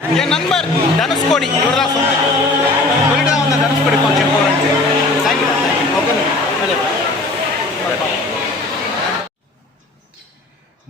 என் நண்பர் தனுஷ்கோடி இவர் தான் சொன்னார். சொல்லிட்டு தான் தனுஷ்கோடி கொஞ்சம் போகிறேன்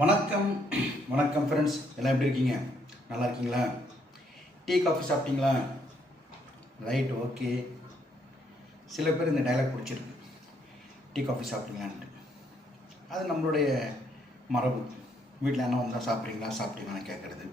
வணக்கம் வணக்கம் ஃப்ரெண்ட்ஸ் எல்லாம் எப்படி இருக்கீங்க? நல்லா இருக்கீங்களா? டீ காஃபி சாப்பிட்டீங்களா? ரைட் ஓகே சில பேர் இந்த டைலாக் பிடிச்சிருக்கு. டீ காஃபி சாப்பிட்டீங்களான்ட்டு அது நம்மளுடைய மரபு. வீட்டில் என்ன வந்தால் சாப்பிட்றீங்களா? சாப்பிட்டீங்களான்னு கேட்குறது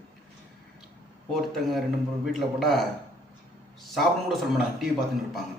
ஒருத்தங்க ரெண்டு மூணு வீட்டில் போட்டால் சாப்பிட கூட சொல்ல மாட்டாங்க. டிவி பார்த்துன்னு இருப்பாங்க.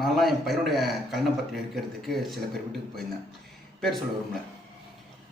நான்லாம் என் பையனுடைய கல்யாண பத்திரிகை வைக்கிறதுக்கு சில பேர் வீட்டுக்கு போயிருந்தேன். பேர் சொல்ல விரும்பல.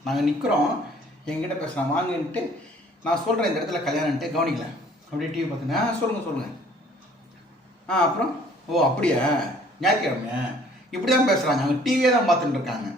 நாங்கள் நிற்கிறோம் எங்கிட்ட பேசுகிறேன் வாங்கன்ட்டு நான் சொல்கிறேன் இந்த இடத்துல கல்யாணம்ட்டு கவனிக்கல. அப்படியே டிவி பார்த்துன்னு சொல்லுங்கள் சொல்லுங்கள் ஆ அப்புறம்? ஓ அப்படியா? ஞாயிற்றுக்கிழமையா? இப்படி தான் பேசுகிறாங்க அவங்க டிவியே தான் பார்த்துட்டு இருக்காங்க.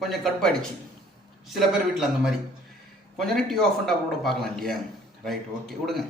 கொஞ்சம் கடுப்பாயிடுச்சு சில பேர் வீட்டில் அந்த மாதிரி. கொஞ்ச நேரம் டிவி ஆஃப் பண்ணிட்டா கூட பார்க்கலாம் இல்லையா? ரைட் ஓகே விடுங்க.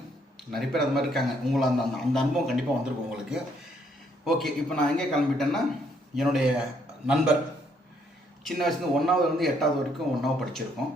நிறைய பேர் அது மாதிரி இருக்காங்க. உங்களை அந்த அந்த அந்த அனுபவம் கண்டிப்பாக வந்திருக்கும் உங்களுக்கு. ஓகே இப்போ நான் எங்கே கிளம்பிட்டேன்னா என்னுடைய நண்பர். சின்ன வயசுலேருந்து ஒன்றாவதுலேருந்து எட்டாவது வரைக்கும் ஒன்றாவது படிச்சிருக்கோம்.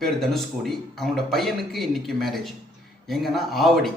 பேர் தனுஷ்கோடி அவனோட பையனுக்கு இன்றைக்கி மேரேஜ் எங்கன்னா ஆவடி.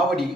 ஆவடி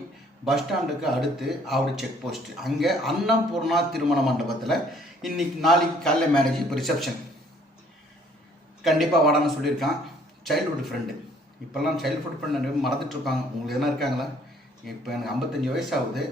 பஸ் ஸ்டாண்டுக்கு அடுத்து ஆவடி செக் போஸ்ட் அங்கே அன்னபூர்ணா திருமண மண்டபத்தில் இன்னைக்கு நாளைக்கு காலைல மேரேஜ் இப்போ ரிசப்ஷன் கண்டிப்பாக வாடான்னு சொல்லியிருக்கான். சைல்டுஹுட் ஃப்ரெண்டு இப்போல்லாம் சைல்டுஹுட் ஃப்ரெண்ட் மறந்துட்டுருப்பாங்க. உங்களுக்கு எதனா இருக்காங்களா? இப்போ எனக்கு ஐம்பத்தஞ்சு வயசு ஆகுது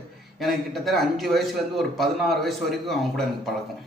எனக்கு கிட்டத்தட்ட அஞ்சு வயசுலேருந்து ஒரு பதினாறு வயசு வரைக்கும் அவன் கூட எனக்கு பழக்கம்.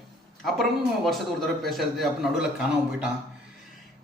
அப்புறமும் வருஷத்துக்கு ஒரு தடவை பேசுறது அப்புறம் நடுவில் காணாமல் போயிட்டான்.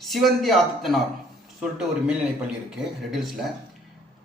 சிவந்தி ஆதித்தனார் சொல்லிட்டு ஒரு மேல்நிலை பள்ளி இருக்குது ரெடில்ஸில்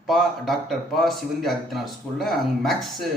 பா டாக்டர் பா சிவந்தி ஆதித்தனார் ஸ்கூலில் அங்கே மேக்ஸு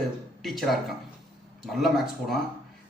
டீச்சராக இருக்கான். நல்ல மேக்ஸ் போடுவான்.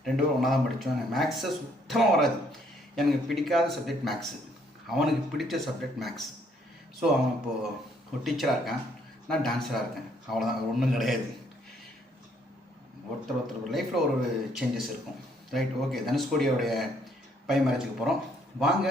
ரெண்டு பேரும் ஒன்றா தான் படித்தோம் எனக்கு மேக்ஸை சுத்தமாக வராது. எனக்கு பிடிக்காத சப்ஜெக்ட் மேக்ஸு அவனுக்கு பிடிச்ச சப்ஜெக்ட் மேக்ஸ் ஸோ அவன் இப்போது ஒரு டீச்சராக இருக்கான். நான் டான்ஸராக இருக்கேன். அவ்வளோதான் ஒன்றும் கிடையாது. ஒருத்தர் ஒருத்தர் லைஃப்பில் ஒரு ஒரு சேஞ்சஸ் இருக்கும். ரைட் ஓகே தனுஷ்கோடியோடைய பையன் மேரேஜுக்கு போகிறோம் வாங்க.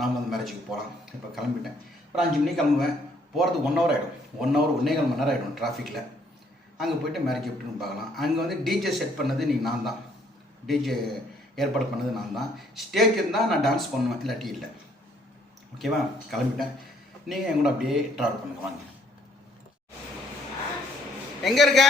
நாம் அந்த மேரேஜுக்கு போகலாம் இப்போ கிளம்பிட்டேன். ஒரு அஞ்சு மணிக்கு கிளம்புவேன். போகிறது ஒன் ஹவர் ஆகிடும் ஒன் ஹவர் ஒன்றே கால் மணி நேரம் ஆகிடும் டிராஃபிக்கில் அங்கே போயிட்டு மேரேஜ் எப்படின்னு பார்க்கலாம். அங்கே வந்து டிஜே செட் பண்ணது நீ நான் தான். டிஜே ஏற்பாடு பண்ணது நான் தான். ஸ்டேஜ் இருந்தால் நான் டான்ஸ் பண்ணுவேன். இல்லாட்டி இல்லை. ஓகேவா கிளம்பிட்டேன். நீங்கள் என் கூட அப்படியே ட்ராவல் பண்ணுங்க வாங்க. எங்கே இருக்க?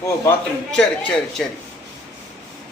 ஓ பாத்ரூம் சரி சரி சரி.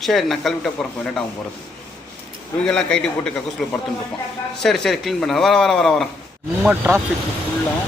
சரி நான் கழுவிட்டா போகிறேன் கொஞ்சம் லேட் ஆகும் போகிறது இவங்கெல்லாம் கைட்டி போட்டு கக்கூசில் படுத்துன்னு இருப்போம் சரி சரி க்ளீன் பண்ண. வர வர வர வரேன் ரொம்ப டிராஃபிக் ஃபுல்லாக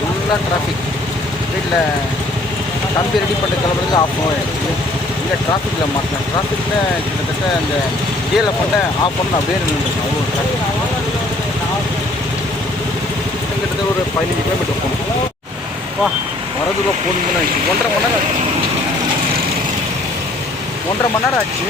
ஃபுல்லாக டிராஃபிக் வீட்டில் கம்பி ரெடி பண்ண கிளம்புறது ஆஃப் ஹவர் ஆகிடுச்சு இங்கே டிராஃபிக்கில் மாட்டினேன் டிராஃபிக்கில் கிட்டத்தட்ட அந்த கேல பண்ண ஆஃப் பண்ண அப்படியே நின்றுருக்கேன் அவ்வளோ டிராஃபிக் கிட்டத்தட்ட ஒரு பதினஞ்சு கிலோமீட்டர் போகணும் வா வரதுல போகணும்னு ஒன்றரை மணி நேரம் ஆச்சு. ஒன்றரை மணி நேரம் ஆச்சு.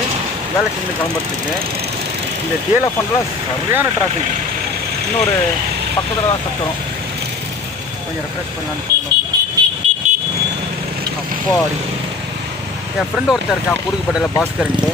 வேலை செஞ்சு கிளம்புறதுக்கு. இந்த டேல ஃபண்டில் சரியான டிராஃபிக் இன்னொரு பக்கத்தில் தான் சத்துறோம் கொஞ்சம் ரெஃப்ரெஷ் பண்ணலான்னு சொல்லணும் அப்பா அடிக்கும் என் ஃப்ரெண்டு ஒருத்தர் இருக்கான் குறுக்குப்பேட்டையில் பாஸ்கர்ன்ட்டு.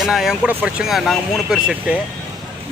ஏன்னா என் கூட படித்தவங்க நாங்கள் மூணு பேர் செட்டு.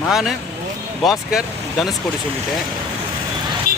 நான் பாஸ்கர் தனுஷ்கோடி சொல்லிட்டேன்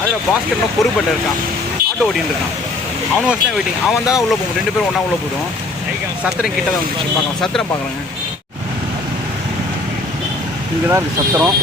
அதில் பாஸ்கர் இன்னும் பொறுப்பட்ட இருக்கான். ஆட்டோ ஓடின்னு இருக்கான். அவனும் வச்சு தான் வெயிட்டிங். அவன் தான் உள்ளே போகும். ரெண்டு பேரும் ஒன்றா உள்ளே போயிடும். சத்திரம் கிட்ட தான் வந்துச்சு. பார்க்கலாம். சத்திரம் பார்க்கலாங்க. இங்கே தான் இருக்குது சத்திரம்.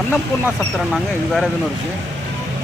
அன்னபூர்ணா சத்திரம்னாங்க இது வேறு எதுன்னு இருக்குது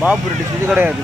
பாபு ரெட்டி இது கிடையாது.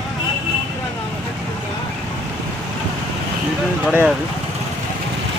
இது கிடையாது.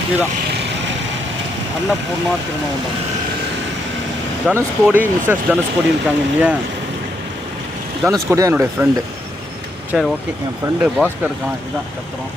இதுதான். அன்னபூர்ணா திருமணம் தனுஷ்கோடி மிஸ்ஸஸ் தனுஷ்கோடி இருக்காங்க இல்லையா? தனுஷ்கோடி தான் என்னுடைய ஃப்ரெண்டு சரி ஓகே என் ஃப்ரெண்டு பாஸ்கர் இருக்கான். இதுதான் சத்திரம்.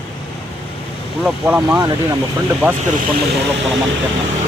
உள்ளே போகலாமா இல்லாட்டி நம்ம ஃப்ரெண்டு பாஸ்கருக்கு ஃபோன் பண்ணி உள்ளே போகலாமான்னு கேட்டேன்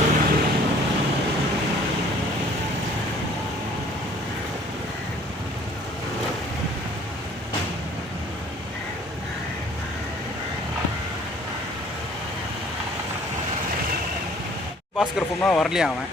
பாஸ்கர் பொண்ணாக வரலையா அவன்?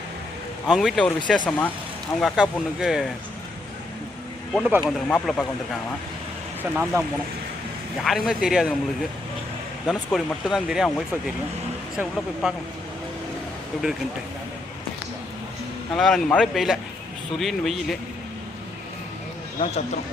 அவங்க வீட்டில் ஒரு விசேஷமாக அவங்க அக்கா பொண்ணுக்கு பொண்ணு பார்க்க வந்திருக்காங்க மாப்பிள்ளை பார்க்க வந்திருக்காங்களாம் சார் நான் தான் போனோம். யாருமே தெரியாது நம்மளுக்கு. தனுஷ்கோடி மட்டும்தான் தெரியும் அவங்க ஒய்ஃபை தெரியும். சரி உள்ளே போய் பார்க்கலாம் எப்படி இருக்குன்ட்டு. நல்லா மழை பெய்யல. சுரியன் வெயில். இதான் சத்திரம்.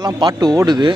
எல்லாம் பாட்டு ஓடுது.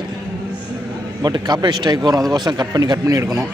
பட் காப்பரேட் ஸ்ட்ரைக் வரும் அதுக்கோசம் கட் பண்ணி கட் பண்ணி எடுக்கணும்.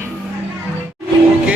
ஓகே.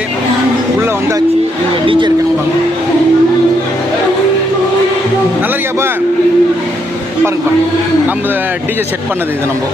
உள்ளே வந்தாச்சு. நீங்கள் டீச்சர் இருக்காங்க பாருங்க. நல்லா இருக்கியாப்பா பாருங்க பாருங்க. நம்ம டீச்சர் செட் பண்ணது இது நம்ம.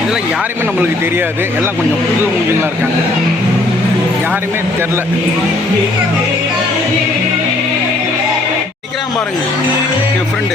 இதெல்லாம் யாருமே நம்மளுக்கு தெரியாது. எல்லாம் கொஞ்சம் புது மூவிங்களாக இருக்காங்க. யாருமே தெரில. பாருங்க. என் ஃப்ரெண்டு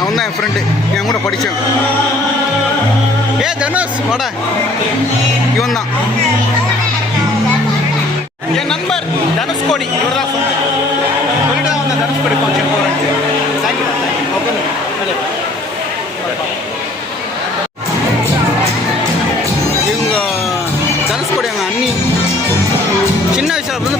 அவன் தான் என் ஃப்ரெண்டு என் கூட படித்தவன் ஏ தனுஷ் வட. இவன் தான் என் நண்பர் தனுஷ்கோடி. இவர் தான் சொல்லிட்டு தான் வந்தேன் தனுஷ்கோடி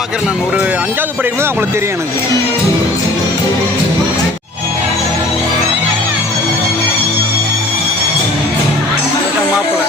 பார்க்குறேன் நான். ஒரு அஞ்சாவது படிக்கும்போது அவங்களுக்கு தெரியும் எனக்கு. மாப்பிள்ளை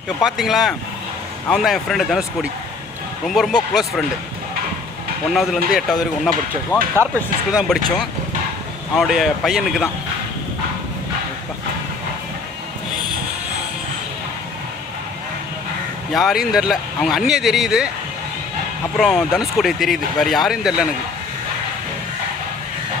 இப்போ பார்த்தீங்களா அவன் தான் என் ஃப்ரெண்டு தனுஷ்கோடி. ரொம்ப ரொம்ப க்ளோஸ் ஃப்ரெண்டு ஒன்றாவதுலேருந்து எட்டாவது வரைக்கும் ஒன்றா படிச்சிருக்கோம். கார்பரேஷன் ஸ்கூல் தான் படித்தோம். அவனுடைய பையனுக்கு தான். யாரையும் தெரில. அவங்க அண்ணியை தெரியுது. அப்புறம் தனுஷ்கோடியை தெரியுது. வேறு யாரையும் தெரில எனக்கு.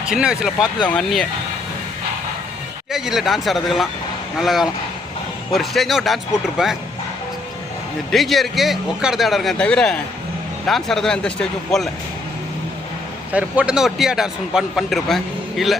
சின்ன வயசில் பார்த்தது அவங்க அண்ணியை. ஸ்டேஜில் டான்ஸ் ஆடுறதுக்கெல்லாம் நல்ல காலம். ஒரு ஸ்டேஜும் டான்ஸ் போட்டிருப்பேன். டிஜே இருக்கு உட்காரது இடம் இருக்கேன் தவிர டான்ஸ் ஆடுறதுல எந்த ஸ்டேஜும் போடல. சரி போட்டிருந்தா ஒரு டீயா டான்ஸ் ஒன்று பண் பண்ணிட்டுருப்பேன் இல்லை.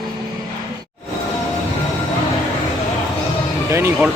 டைனிங் ஹால்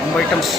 ரொம்ப ஐட்டம்ஸ்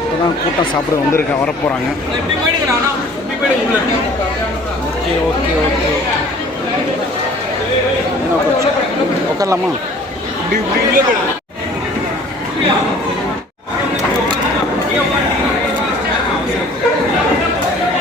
இப்போதான் கூட்டம் சாப்பிட வந்திருக்கேன் வரப்போகிறாங்க ஓகே ஓகே ஓகே. என்ன உட்காருச்சு? உட்காரலாமா?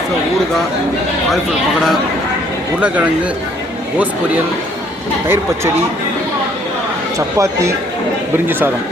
ஸோ ஊறுகாய் காலிஃப்ளவர் பக்கடா உருளைக்கிழங்கு கோஸ் பொரியல் தயிர் பச்சடி சப்பாத்தி பிரிஞ்சி சாதம்.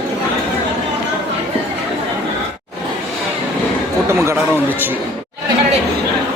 கூட்டமும் கடாரம் வந்துச்சு.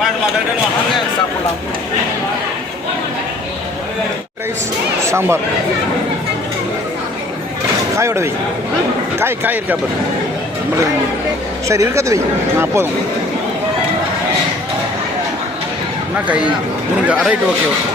வாங்க சாப்பிடலாம் ரைஸ் சாம்பார். காயோட வை. காய் காய் இருக்கா பாரு. சரி இருக்காது வை நான் போதும். என்ன காய்? முருங்கை. Right okay okay.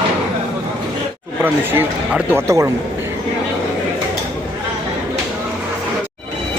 சூப்பராக இருந்துச்சு. அடுத்து வத்த குழம்பு.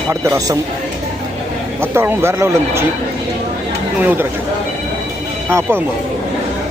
அடுத்து ரசம். வத்த குழம்பு வேறு லெவலில் இருந்துச்சு. இன்னும் ஊற்றுறாச்சு ஆ போதும் போதும்.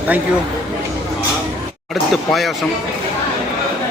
தேங்க்யூ அடுத்து பாயாசம்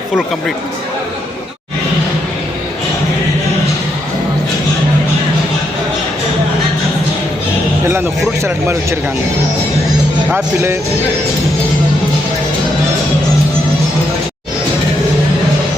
ஃபுல் கம்ப்ளீட் எல்லாம் அந்த ஃப்ரூட் சாலட் மாதிரி வச்சுருக்காங்க. ஆப்பிள்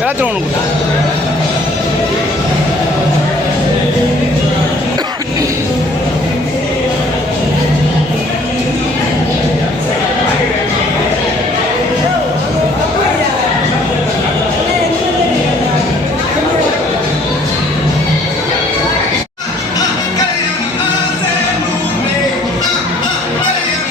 எல்லாத்தையும் ஒன்று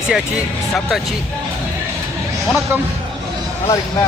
பேசியாச்சு சாப்பிட்டாச்சு. வணக்கம். நல்லா இருக்கீங்களா?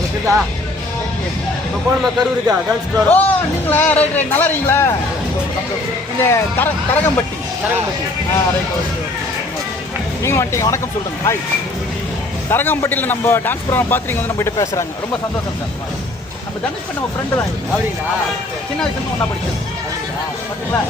இருக்குதா இப்போ போன கரு இருக்கா? டான்ஸ் ஓ நீங்களா? ரைட் ரைட் நல்லா இருக்கீங்களா? இந்த தர தரகம்பட்டி. தரகம்பட்டி. ஆ ரைட் ஓகே நீங்கள் வந்துட்டீங்க. வணக்கம் சொல்கிறேன் ஹாய் தரகம்பட்டியில் நம்ம டான்ஸ் ப்ரோக்ராம் பார்த்து வந்து நம்மகிட்ட பேசுகிறாங்க ரொம்ப சந்தோஷம் சார். நம்ம தனுஷ் நம்ம ஃப்ரெண்டு தான். அப்படிங்களா? சின்ன வயசுல ஒன்றா படிச்சது. பார்த்தீங்களா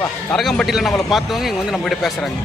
வா தரகம்பட்டியில் நம்மளை பார்த்தவங்க இங்கே வந்து நம்ம கிட்ட பேசுகிறாங்க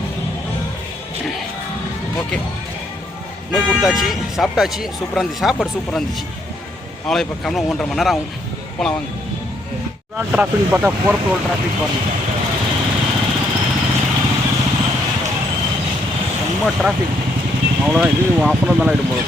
ஓகே. நோய் கொடுத்தாச்சு சாப்பிட்டாச்சு சூப்பராக இருந்துச்சு. சாப்பாடு சூப்பராக இருந்துச்சு. அவ்வளோ இப்போ கம்மி ஒன்றரை மணி நேரம் ஆகும். போகலாம் வாங்க. டிராஃபிக் பார்த்தா போகிறப்ப ஒரு டிராஃபிக் பாருங்க. ரொம்ப டிராஃபிக் அவ்வளோ இது ஆஃப் அன் தான் ஆகிடும் போல.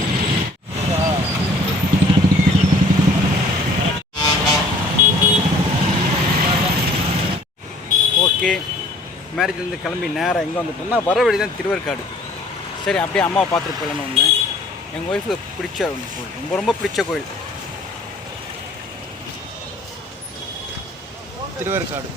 ஓகே. மேரேஜ்லேருந்து கிளம்பி நேராக எங்கே வந்துட்டோம்னா வர வழி தான் திருவேற்காடு. சரி அப்படியே அம்மாவை பார்த்துட்டு போயிடலான்னு ஒன்று எங்கள் ஒய்ஃபுக்கு பிடிச்ச ஒன்று கோயில். ரொம்ப ரொம்ப பிடிச்ச கோயில். திருவேற்காடு.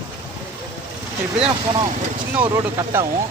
சரி இப்படி தான் போனோம். ஒரு சின்ன ஒரு ரோடு கட் ஆகும்.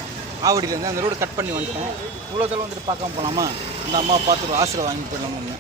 ஆவடியிலேருந்து அந்த ரோடு கட் பண்ணி வந்துட்டேன் இவ்வளோ தூரம் வந்துட்டு பார்க்காம போகலாமா அந்த அம்மாவை பார்த்து ஒரு ஆசிரியர் வாங்கி போயிடலாம் ஒன்று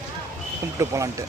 கும்பிட்டு போகலான்ட்டு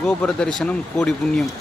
கோபுர தரிசனம் கோடி புண்ணியம்.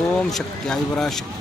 ஓம் சக்தி ஐபரா சக்தி.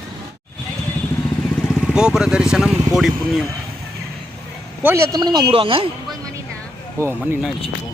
கோபுர தரிசனம் கோடி புண்ணியம். கோயில் எத்தனை மணிமா மூடுவாங்க? ஓ மணி என்ன ஆயிடுச்சு இப்போ?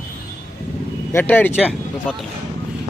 எட்டு ஆயிடுச்சே? போய் பார்த்துலாம்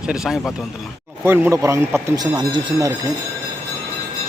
சரி சாமி பார்த்து வந்துடலாம். கோயில் மூட போகிறாங்க பத்து நிமிஷம் அஞ்சு நிமிஷம் தான் இருக்குது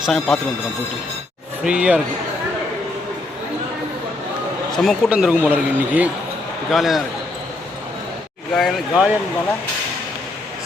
சாமி பார்த்துட்டு வந்துடலாம் போயிட்டு. ஃப்ரீயாக இருக்குது செம்ம கூட்டம் இருக்கும் போல இருக்குது இன்றைக்கி காலியாக தான் இருக்குது காலியாக காலியாக இருந்ததால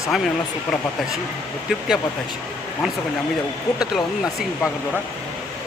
சாமி நல்லா சூப்பராக பார்த்தாச்சு. திருப்தியாக பார்த்தாச்சு. மனசை கொஞ்சம் அமைதியாக கூட்டத்தில் வந்து நசிங்க பார்க்குறதோட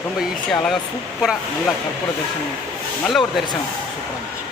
ரொம்ப ஈஸியாக அழகாக சூப்பராக நல்லா கற்பூர தரிசனம். நல்ல ஒரு தரிசனம். சூப்பராக இருந்துச்சு.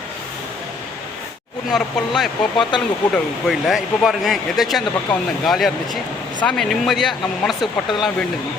கூட்டம் வரப்பெல்லாம் எப்போ பார்த்தாலும் இங்கே கூட்டம் கோயிலில். இப்போ பாருங்கள் எதாச்சும் அந்த பக்கம் வந்தேன் காலியாக இருந்துச்சு. சாமியை நிம்மதியாக நம்ம மனசுக்கு பட்டதெல்லாம் வேண்டுது.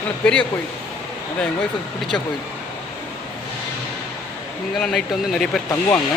நல்ல பெரிய கோயில். அதான் எங்கள் ஒய்ஃபுக்கு பிடிச்ச கோயில். இங்கெல்லாம் நைட்டு வந்து நிறைய பேர் தங்குவாங்க.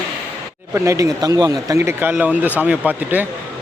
நிறைய பேர் நைட்டு இங்கே தங்குவாங்க. தங்கிட்டு காலையில் வந்து சாமியை பார்த்துட்டு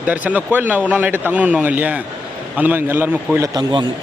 தரிசனம் கோயில் நான் ஒரு நாள் நைட்டு தங்கணுன்னுவாங்க இல்லையா? அந்த மாதிரி இங்கே எல்லாருமே கோயிலில் தங்குவாங்க.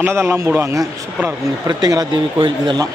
அன்னதானம்லாம் போடுவாங்க. சூப்பராக இருக்கும். இங்கே பிரித்திங்கரா தேவி கோயில் இதெல்லாம்.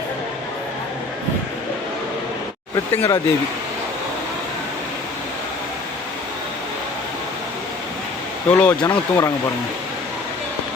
பிரித்திங்கரா தேவி. எவ்வளோ ஜனங்க தூங்குறாங்க பாருங்க.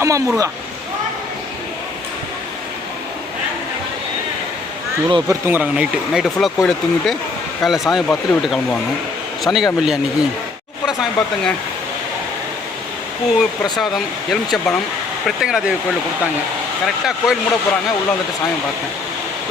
ஆமாம் முருகா. இவ்வளோ பேர் தூங்குறாங்க நைட்டு. நைட்டு ஃபுல்லாக கோயிலை தூங்கிட்டு காலைல சாமி பார்த்துட்டு வீட்டுக்கு கிளம்புவாங்க. சனிக்கிழமை இல்லையா அன்றைக்கி சூப்பராக சாமி பார்த்தேங்க. பூ பிரசாதம் எலுமிச்சம்பழம் பிரத்தங்கரா தேவி கோயிலில் கொடுத்தாங்க. கரெக்டாக கோயில் மூட போகிறாங்க உள்ளே வந்துட்டு சாமி பார்த்தேன்.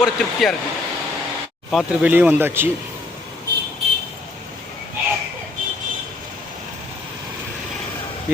ஒரு திருப்தியாக இருக்குது பார்த்துட்டு வெளியே வந்தாச்சு.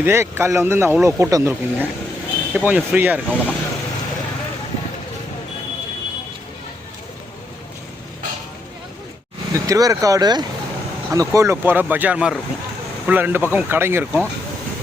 இதே காலைல வந்து இந்த அவ்வளோ கூட்டம் வந்திருக்குங்க. இப்போ கொஞ்சம் ஃப்ரீயாக இருக்கு அவ்வளோதான் இந்த திருவேற்காடு அந்த கோயிலில் போகிற பஜார் மாதிரி இருக்கும். ஃபுல்லாக ரெண்டு பக்கம் கடைங்க இருக்கும்.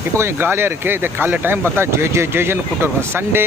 இப்போ கொஞ்சம் காலியாக இருக்குது இதை காலைல டைம் பார்த்தா ஜே ஜே ஜே கூட்டம் இருக்கும். சண்டே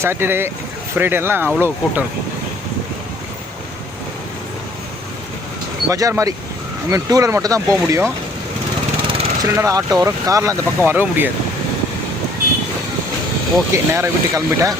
சாட்டர்டே ஃப்ரைடேலாம் அவ்வளோ கூட்டம் இருக்கும். பஜார் மாதிரி ஐ மீன் டூ வீலர் மட்டும் தான் போக முடியும். சில நேரம் ஆட்டோ வரும். காரில் அந்த பக்கம் வரவே முடியாது. ஓகே நேராக வீட்டுக்கு கிளம்பிட்டேன்.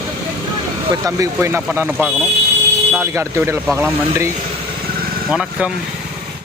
போய் தம்பிக்கு போய் என்ன பண்ணான்னு பார்க்கணும். நாளைக்கு அடுத்த வீடியோவில் பார்க்கலாம். நன்றி. வணக்கம்.